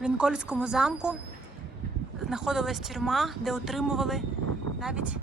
В Лінкольнському замку знаходилась тюрма, де утримували навіть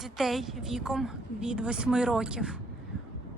дітей віком від 8 років.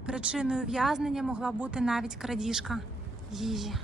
Причиною в'язнення могла бути навіть крадіжка їжі.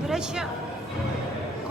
До речі,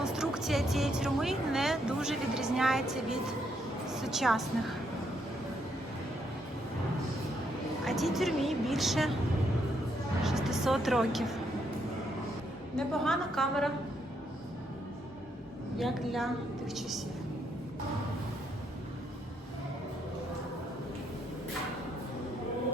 конструкція цієї тюрми не дуже відрізняється від сучасних. А тій тюрмі більше 600 років. Непогана камера, як для тих часів.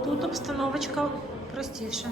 Тут обстановочка простіша.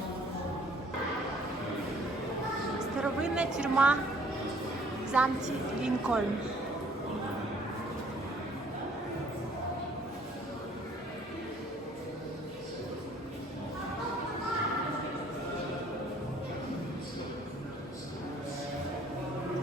Старовинна тюрма в замці Лінкольн.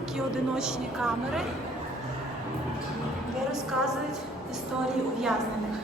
Такі одиночні камери, де розказують історії ув'язнених.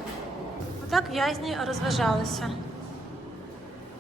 Отак в'язні розважалися.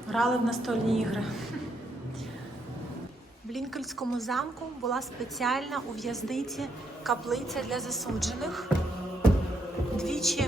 Грали в настольні ігри. В Лінкольнському замку була спеціальна у в'язниці каплиця для засуджених. Двічі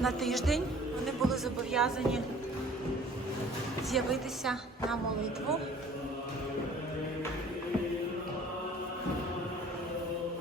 на тиждень вони були зобов'язані з'явитися на молитву.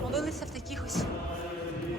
Молилися в таких ось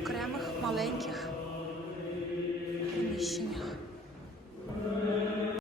окремих маленьких